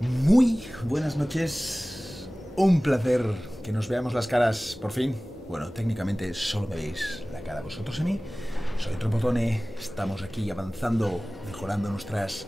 Muy buenas noches. Un placer que nos veamos las caras por fin. Bueno, técnicamente solo me veis la cara vosotros y mí. Soy Tropotone, estamos aquí avanzando, mejorando nuestras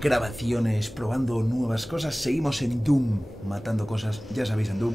grabaciones, probando nuevas cosas. Seguimos en Doom, matando cosas, ya sabéis en Doom.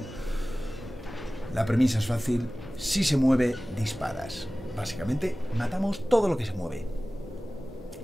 La premisa es fácil, si se mueve, disparas. Básicamente, matamos todo lo que se mueve.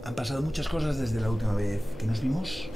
Han pasado muchas cosas desde la última vez que nos vimos.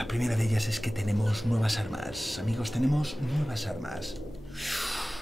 La primera de ellas es que tenemos nuevas armas. Amigos, tenemos nuevas armas.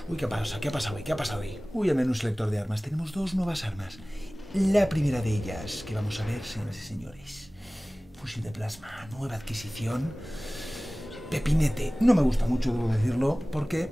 Uy, ¿qué pasa? ¿Qué ha pasado hoy? ¿Qué ha pasado hoy? Uy, al menos selector de armas. Tenemos dos nuevas armas. La primera de ellas, que vamos a ver, señoras y señores. Fusil de plasma, nueva adquisición. Pepinete. No me gusta mucho, debo decirlo, porque...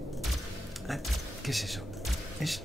¿Qué es eso? Es...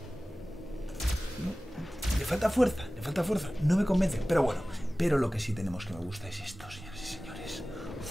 le falta fuerza, le falta fuerza. No me convence, pero bueno. Pero lo que sí tenemos que me gusta es esto, señores.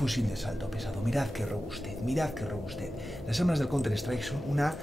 Fusil de salto pesado. Mirad qué robustez, mirad qué robustez. Las armas del Counter-Strike son una,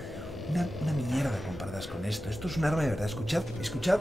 una, una mierda comparadas con esto. Esto es un arma de verdad. Escuchad, escuchad.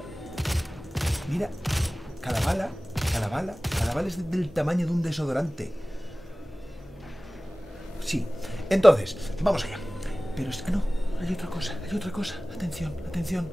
Mira, cada bala, cada bala, cada bala es del tamaño de un desodorante. Sí. Entonces, vamos allá. Pero es que no, hay otra cosa, hay otra cosa. Atención, atención.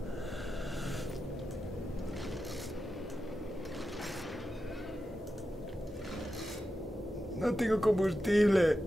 No tengo combustible.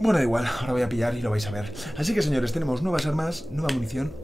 Bueno, da igual, ahora voy a pillar y lo vais a ver. Así que señores, tenemos nuevas armas, nueva munición.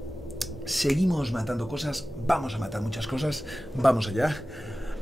Seguimos matando cosas, vamos a matar muchas cosas. Vamos allá.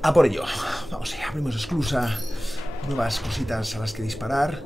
A por ello. Vamos allá, abrimos esclusa. Nuevas cositas a las que disparar.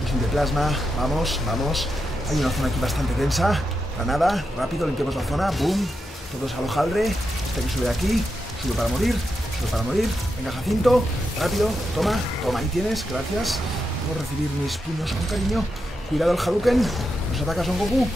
Fusil de plasma, vamos, vamos. Hay una zona aquí bastante densa. Granada, rápido, limpiamos la zona. Boom. Todos al hojaldre. Este que sube aquí. Sube para morir. Sube para morir. Venga, Jacinto. Rápido. Toma. Toma. Ahí tienes. Gracias. Puedo recibir mis puños con cariño. Cuidado el Hadouken. Nos ataca Son Goku.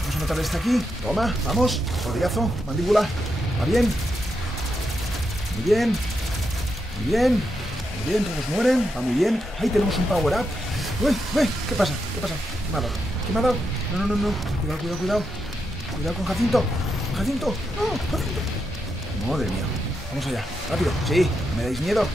Vamos a matarle este aquí. Toma. Vamos. Rodillazo. Mandíbula. Va bien. Muy bien. Muy bien. Muy bien. Todos mueren. Va muy bien. Ahí tenemos un power up. Uy, uy, ¿qué pasa? ¿Qué pasa? ¿Qué me ha dado? ¿Qué me ha dado? No, no, no, no. Cuidado, cuidado, cuidado. Cuidado con Jacinto. Jacinto. No, Jacinto. Madre mía. Vamos allá. Rápido. Sí, ¿me dais miedo?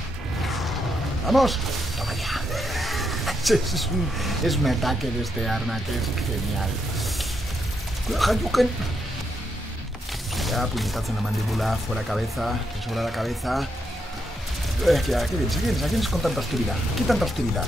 Vamos. Toma ya. Es, un, es un ataque de este arma que es genial. Hadouken. Ya, puñetazo en la mandíbula, fuera cabeza, me sobra la cabeza. ¿Qué, qué vienes? ¿A quién, ¿A quién es con tanta hostilidad? ¿Qué tanta hostilidad?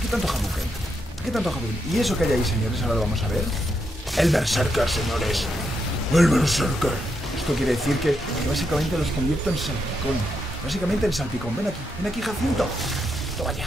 ¿Qué tanto Hadouken? ¿Qué tanto Hadouken? ¿Y eso que hay ahí, señores? Ahora lo vamos a ver. El Berserker, señores. El Berserker. Esto quiere decir que, básicamente los convierto en salpicón. Básicamente en salpicón. Ven aquí, ven aquí, Jacinto. Toma ya.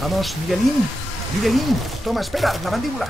Vamos, Miguelín. Miguelín. Toma, espera, la mandíbula.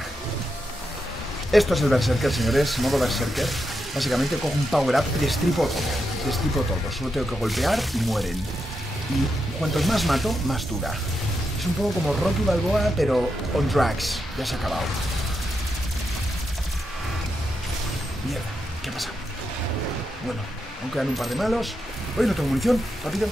Esto es el Berserker, señores. Modo Berserker. Básicamente cojo un power up, destripo todo. Destripo todo. Solo tengo que golpear y mueren. Y cuantos más mato, más dura. Es un poco como Rocky Balboa, pero on drugs. Ya se ha acabado. Mierda, ¿qué pasa? Bueno, aún quedan un par de malos. Hoy no tengo munición. Rápido.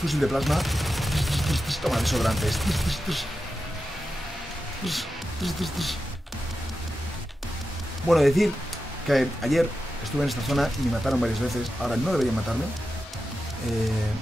Fusil de plasma. Toma desodorantes. Bueno, decir que ayer estuve en esta zona y me mataron varias veces. Ahora no deberían matarme. Eh,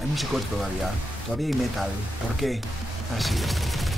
hay musicote todavía. Todavía hay metal. ¿Por qué? Así es.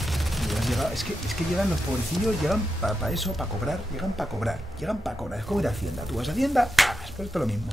Es que, es que llegan los pobrecillos, llegan para eso, para cobrar. Llegan para cobrar. Llegan para cobrar. Es como ir a Hacienda. Tú vas a Hacienda, pagas. Pues lo mismo.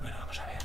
Bueno, vamos a ver.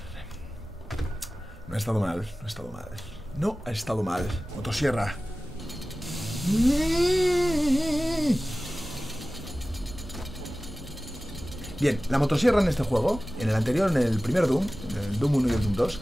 No ha estado mal. No ha estado mal. No ha estado mal. Motosierra. Bien, la motosierra en este juego, en el anterior, en el primer Doom, en el Doom 1 y el Doom 2,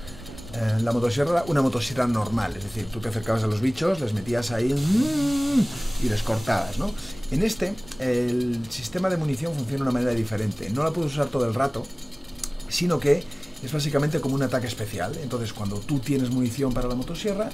eh, la motosierra, una motosierra normal, es decir, tú te acercabas a los bichos, les metías ahí y les cortabas, ¿no? En este, el sistema de munición funciona de una manera diferente. No la puedes usar todo el rato, sino que es básicamente como un ataque especial. Entonces, cuando tú tienes munición para la motosierra,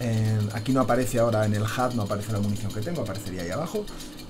eh, aquí no aparece ahora en el HUD, no aparece la munición que tengo, aparecería ahí abajo,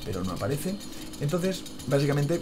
pero no aparece. Entonces, básicamente,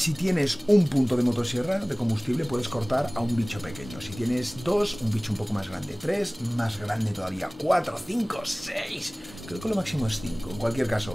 si tienes un punto de motosierra de combustible, puedes cortar a un bicho pequeño. Si tienes dos, un bicho un poco más grande. Tres, más grande todavía. Cuatro, cinco, seis. Creo que lo máximo es cinco. En cualquier caso,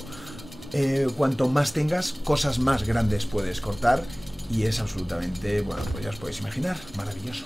eh, cuanto más tengas, cosas más grandes puedes cortar. Y es absolutamente, bueno, pues ya os podéis imaginar, maravilloso.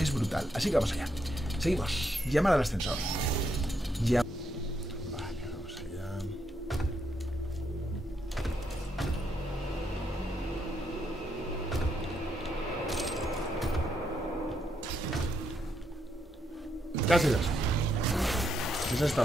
Es brutal. Así que vamos allá. Seguimos. Llamar al ascensor. Vale, vamos allá. ¿Qué es esto?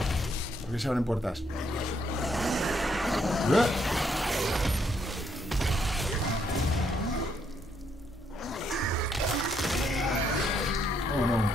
¿Por qué se abren puertas? ¿Eh?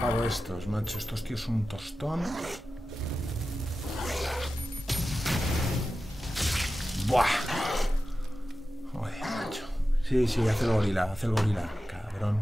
Pago estos, macho. Estos tíos son un tostón. Buah. Joder, macho. Sí, sí, hace el gorila, hace el gorila. Cabrón.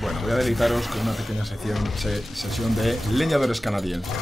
Bueno, voy a deleitaros con una pequeña sección, se- sesión de leñadores canadienses.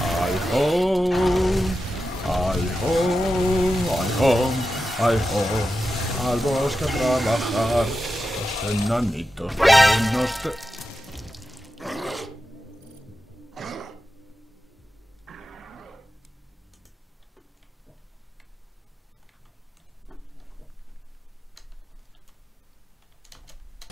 ¡Ay, ho! ¡Ay, ho! ¡Ay, ho! ¡Ay, ho! Al bosque a trabajar, los enanitos buenos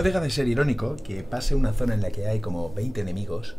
No deja de ser irónico que pase una zona en la que hay como 20 enemigos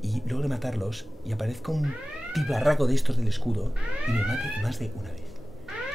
y logre matarlos y aparezca un tibarraco de estos del escudo y me mate más de una vez.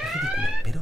Es ridículo, pero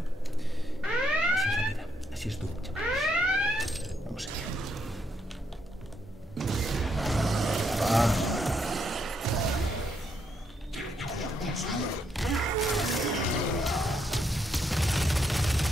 así es la vida, así es tú, chavales. Vamos allá.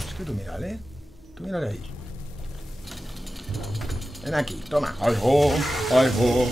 Es que tú mírale, tú mírale ahí. Toma. ¡Ay, ho! ¡Ay, ho!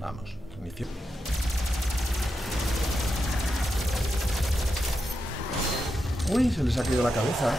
Vamos, inicio. Uy, se les ha caído la cabeza.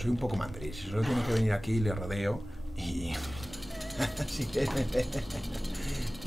Soy un poco mandril. Si solo tiene que venir aquí, le rodeo y... Así que...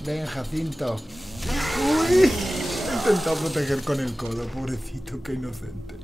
Ven, Jacinto. Uy, he intentado proteger con el codo, pobrecito, qué inocente.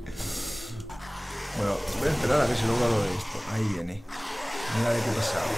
Bueno, voy a esperar a ver si logro lo de esto. Ahí viene. Mira de qué pesado.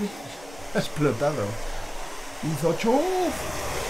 Uy, ha explotado. Hizo chuf.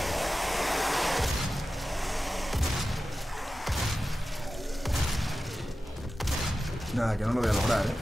Nada, que no lo voy a lograr, ¿eh?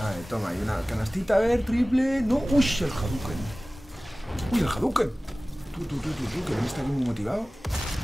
Ay, toma, y una canastita, a ver, triple. No, uy, el Hadouken. Uy, el Hadouken. Tú, tú, tú, tú, tú, que aquí muy motivado.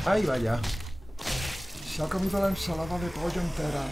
Ahí vaya. Se ha comido la ensalada de pollo entera.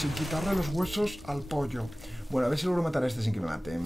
Sin quitarle los huesos al pollo. Bueno, a ver si logro matar a este sin que me mate.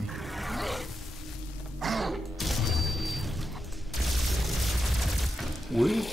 Uy.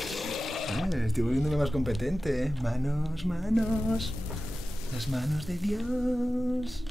Eh, estoy volviéndome más competente. ¿eh? Manos, manos. Las manos de Dios.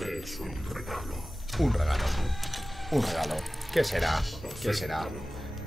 Es un regalo. Un regalo. Un regalo. ¿Qué será? ¿Qué será?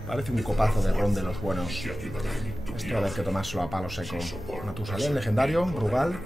Parece un copazo de ron de los buenos. Esto va a haber que tomárselo a palo seco. Matusalén legendario, Rugal.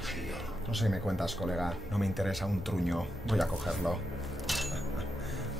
No sé qué me cuentas, colega. No me interesa un truño. Voy a cogerlo.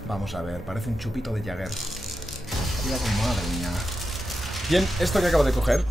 Vamos a ver, parece un chupito de Jagger. Madre mía. Bien, esto que acabo de coger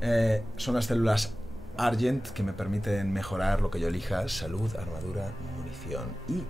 eh, son las células Argent que me permiten mejorar lo que yo elija: salud, armadura, munición. Y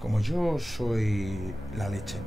como yo soy la leche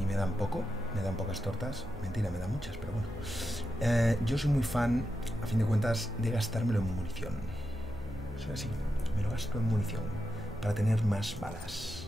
y me dan poco, me dan pocas tortas, mentira, me dan muchas, pero bueno. Eh, yo soy muy fan, a fin de cuentas, de gastármelo en munición. Soy así, me lo gasto en munición para tener más balas.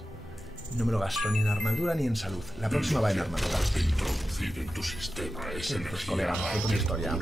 No me lo gasto ni en armadura ni en salud. La próxima va en armadura. Introducir en tu sistema esa Sí, pues colega, una historia.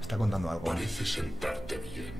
Está contando algo. Parece sentarte bien.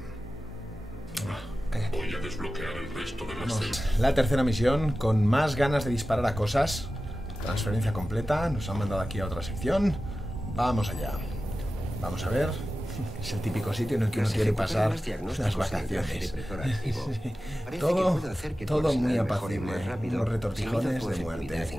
Cállate. Voy a desbloquear el resto de las. La tercera misión, con más ganas de disparar a cosas. Transferencia completa. Nos han mandado aquí a otra sección. Vamos allá. Vamos a ver. Es el típico sitio en el que uno quiere pasar unas vacaciones. Sí. Todo, todo muy apacible. Unos retortijones de muerte.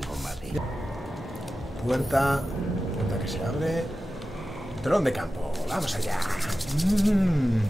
Puerta, puerta que se abre. Dron de campo. Vamos allá. Mm.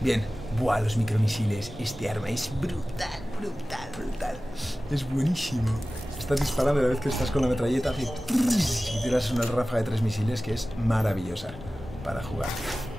Bien. Buah, los micromisiles. Este arma es brutal, brutal, brutal. Es buenísimo. Estás disparando y a la vez que estás con la metralleta hace... Y tiras una ráfaga de tres misiles que es maravillosa para jugar.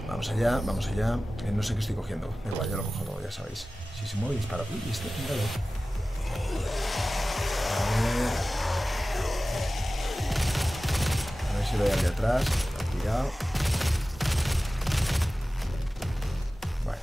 Vamos allá, vamos allá. Eh, no sé qué estoy cogiendo. Da igual, ya lo cojo todo, ya sabéis. Si se mueve, dispara. Uy, este, míralo. A ver. A ver si lo hay al de atrás. Tirado. Bueno.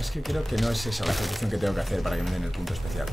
Es que creo que no es esa la ejecución que tengo que hacer para que me den el punto especial.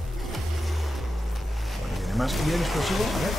Bueno, viene más. ¿Un explosivo? A ver.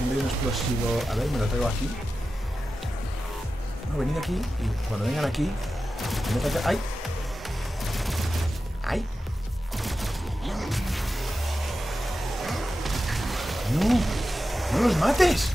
Un bien explosivo. A ver, me lo traigo aquí. No, venid aquí y cuando vengan aquí. ¡Ay! ¡Ay! ¡No! ¡No los mates!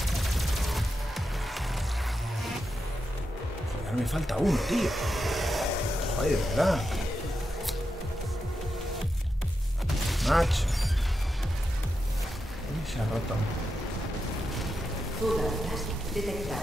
Joder, me falta uno, tío. Joder, de verdad. Match. Uy, se ha roto. Fuga de gas detectada.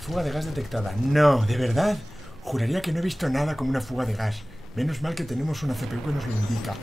Fuga de gas detectada. No, de verdad. Juraría que no he visto nada como una fuga de gas. Menos mal que tenemos una CPU que nos lo indica.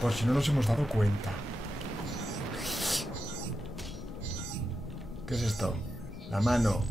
Por si no nos hemos dado cuenta. ¿Qué es esto? La mano.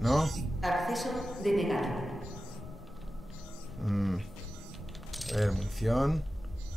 ¿No? Acceso denegado. A ver, munición.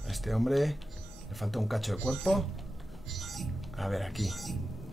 A este hombre le falta un cacho de cuerpo. A ver, aquí.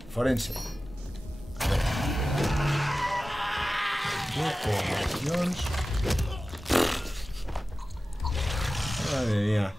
Forense. A ver. Locomoción. Madre mía.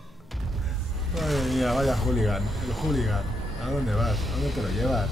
Madre mía, vaya hooligan. El hooligan. ¿A dónde vas? ¿A dónde te lo llevas?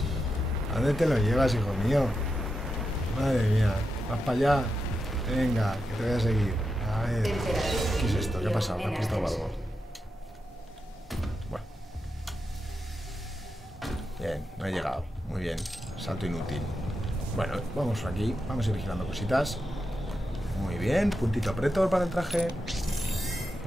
¿A dónde te lo llevas, hijo mío? Madre mía. Vas para allá. Venga, que te voy a seguir. A ver. ¿Qué es esto? ¿Qué ha pasado? ¿Me ha ascenso. algo? Bien, no he llegado. Muy bien. Salto inútil. Bueno, vamos aquí. Vamos a ir vigilando cositas. Muy bien. Puntito pretor para el traje.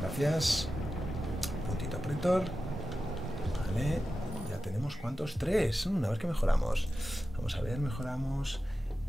Gracias. Puntito pretor. Vale. Ya tenemos cuántos? Tres. Mm, a ver qué mejoramos. Vamos a ver, mejoramos.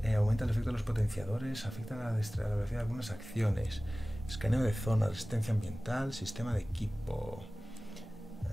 eh, aumenta el efecto de los potenciadores. Afecta la, la velocidad de algunas acciones. Escaneo de zona, resistencia ambiental, sistema de equipo.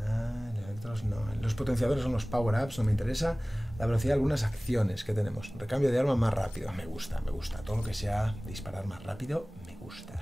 Ah, el electros no. Los potenciadores son los power-ups, no me interesa. La velocidad de algunas acciones que tenemos. Recambio de arma más rápido. Me gusta, me gusta. Todo lo que sea disparar más rápido, me gusta.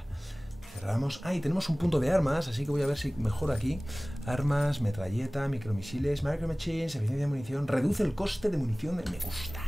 Cerramos. Ah, y tenemos un punto de armas, así que voy a ver si mejoro aquí. Armas, metralleta, micromisiles, micromachines, eficiencia de munición. Reduce el coste de munición. Me gusta.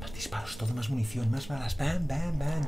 Más disparos, todo más munición, más balas. Bam, bam, bam.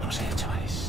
Vamos allá, chavales.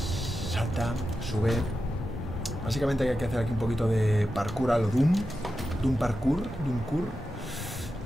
Salta, sube. Básicamente hay que hacer aquí un poquito de parkour a lo Doom. Doom parkour, Doom cur.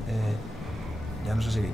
Eh, ya no sé seguir.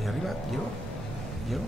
Ahí arriba, llego. Llego.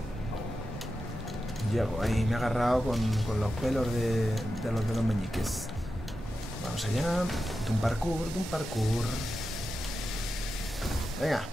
Llego. Ahí me he agarrado con, con los pelos de, de los dedos meñiques. Vamos allá. Doom parkour, Doom parkour. Venga.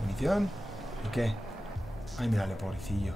Munición. ¿Y qué? Ay, mírale, pobrecillo.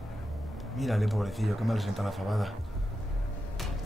Mírale, pobrecillo, qué mal le sienta la fabada.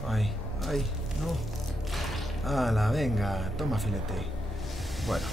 Ay, ay, no. Ala, venga, toma filete. Bueno.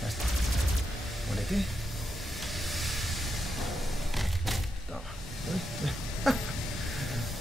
Ya está. Muérete. Toma.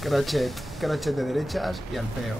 crochet, crochet de derechas y al peo.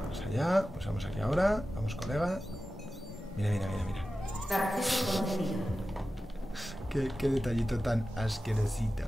Vamos allá, usamos aquí ahora. Vamos, colega. Mira, mira, mira, mira. Qué, qué detallito tan asquerosito.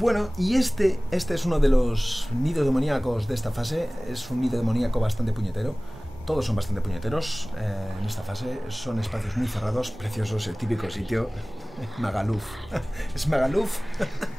Bueno, y este, este es uno de los nidos demoníacos de esta fase. Es un nido demoníaco bastante puñetero. Todos son bastante puñeteros eh, en esta fase. Son espacios muy cerrados, preciosos, el típico sitio. Magaluf. es Magaluf,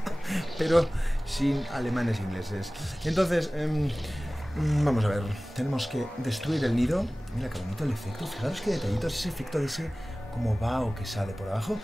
pero sin alemanes e ingleses. Entonces, em, mm, vamos a ver. Tenemos que destruir el nido. Mira qué bonito el efecto. Fijaros qué detallitos, ese efecto de ese como va o que sale por abajo.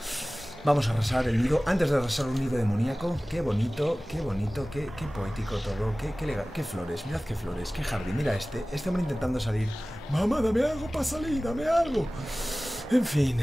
Vamos a arrasar el nido. Antes de arrasar un nido demoníaco, qué bonito, qué bonito, qué, poético todo, qué, qué, lega- qué flores, mirad qué flores, qué jardín. Mira este, este hombre intentando salir. Mamá, dame algo para salir, dame algo. En fin,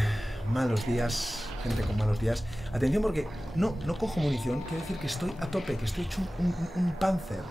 malos días, gente con malos días. Atención porque no, no cojo munición, quiere decir que estoy a tope, que estoy hecho un, un, panzer.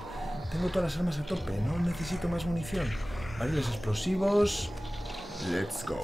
Tengo todas las armas a tope, no necesito más munición. Barriles explosivos. Let's go.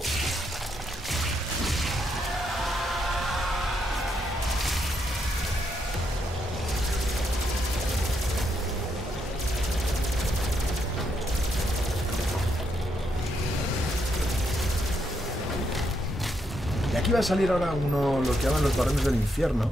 Aquí va a salir ahora uno, lo que llaman los barrones del infierno.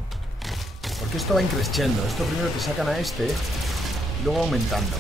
Porque esto va increciendo. Esto primero te sacan a este y luego aumentando.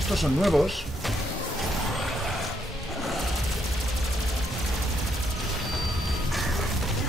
Estos son nuevos.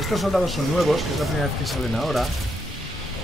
Estos soldados son nuevos, que es la primera vez que salen ahora.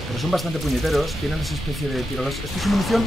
Pero son bastante puñeteros. Tienen esa especie de tiros. Esto es munición.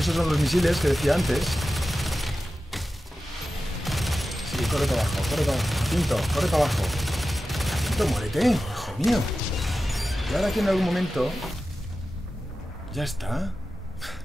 Esos son los misiles que decía antes. Corre para abajo, corre para abajo. Jacinto, corre para abajo. Jacinto, muérete, hijo mío. Y ahora aquí en algún momento... Ya está.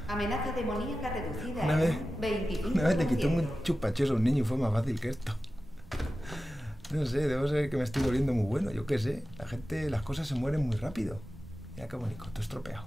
Amenaza demoníaca reducida Una vez- en 25%. Una vez le quitó un chupachoso un niño y fue más fácil que esto. No sé, debo ser que me estoy volviendo muy bueno, yo qué sé. La gente, las cosas se mueren muy rápido. Mira qué bonito, todo estropeado.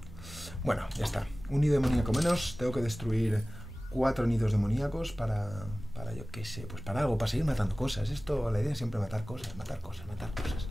Bueno, ya está. Un nido demoníaco menos. Tengo que destruir cuatro nidos demoníacos para, para yo qué sé, pues para algo, para seguir matando cosas. Esto, la idea es siempre matar cosas, matar cosas, matar cosas.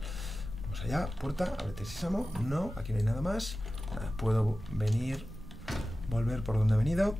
Vamos allá, puerta, ábrete sésamo. No, aquí no hay nada más. Puedo venir, volver por donde he venido.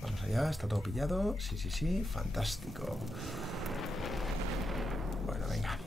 Vamos allá, está todo pillado. Sí, sí, sí, fantástico. Bueno, venga.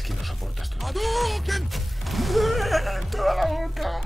Es que no soporto esto. Toda la boca.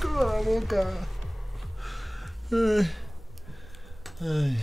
Toda la boca. Ay. Ay.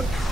Huh?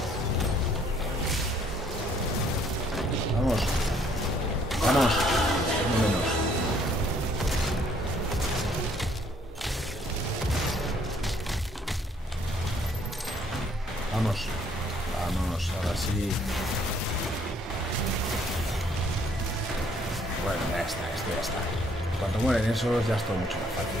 Esos ya es todo mucho más fácil.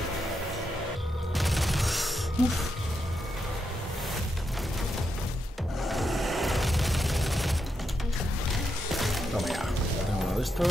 Toma ya, ya tengo uno de estos.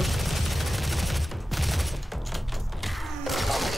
Vamos.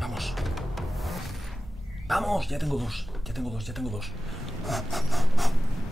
Vamos. Vamos, ya tengo dos. Ya tengo dos, ya tengo dos.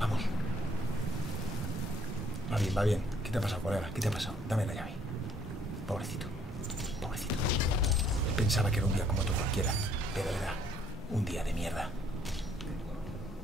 Vamos. Va bien, va bien. ¿Qué te ha pasado, colega? ¿Qué te ha pasado? Dame la llave. Pensaba que era un día como otro cualquiera. Pero era un día de mierda.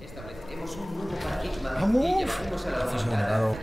Estableceremos un nuevo paradigma ¡Vamos! y llevaremos a la humanidad.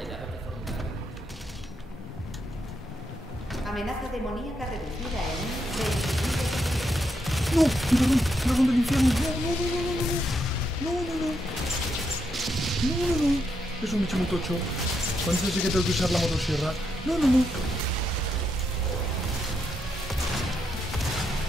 Amenaza demoníaca reducida en un 25%. ¡No! ¡Mi dragón! ¡Dragón del infierno! ¡No, no, no, no, no! ¡No, no, no! ¡No, no, no! Es un bicho muy tocho. Cuando sé que tengo que usar la motosierra. ¡No, no, no!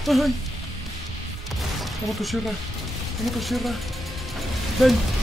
¡Ay! Motosierra. Motosierra. Ven.